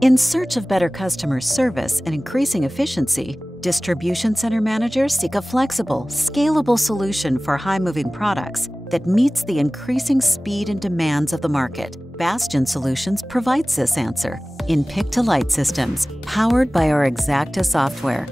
In search of better customer service and increasing efficiency, distribution center managers seek a flexible, scalable solution for high moving products that meets the increasing speed and demands of the market. Bastian Solutions provides this answer in Pick to Light systems, powered by our Exacta software.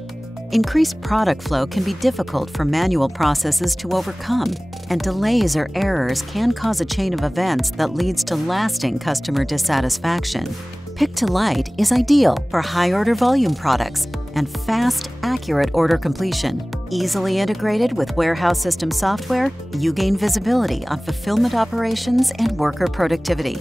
Increased product flow can be difficult for manual processes to overcome, and delays or errors can cause a chain of events that leads to lasting customer dissatisfaction. Pick to Light is ideal for high order volume products and fast, accurate order completion. Easily integrated with warehouse system software, you gain visibility on fulfillment operations and worker productivity.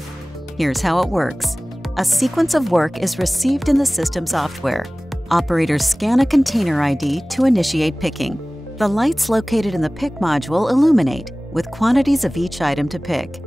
Here's how it works. A sequence of work is received in the system software. Operators scan a container ID to initiate picking. The lights located in the pick module illuminate with quantities of each item to pick.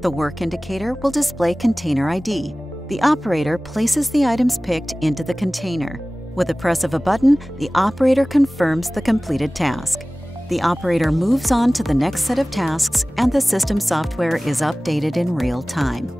The work indicator will display container ID. The operator places the items picked into the container. With a press of a button, the operator confirms the completed task. The operator moves on to the next set of tasks and the system software is updated in real time.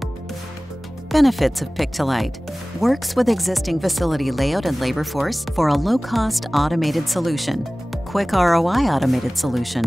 Benefits of Pick-to-Light works with existing facility layout and labor force for a low-cost automated solution, quick ROI automated solution,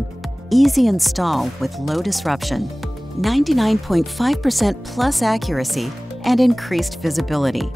easy install with low disruption, 99.5% plus accuracy, and increased visibility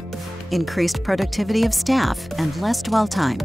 increased productivity of staff, and less dwell time.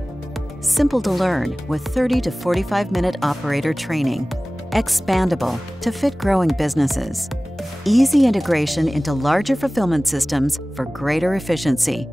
Simple to learn with 30 to 45 minute operator training. Expandable to fit growing businesses. Easy integration into larger fulfillment systems for greater efficiency.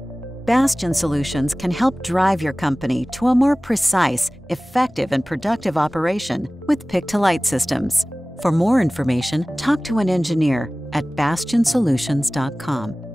Bastian Solutions can help drive your company to a more precise, effective, and productive operation with Pick to Light systems. For more information, talk to an engineer at bastiansolutions.com.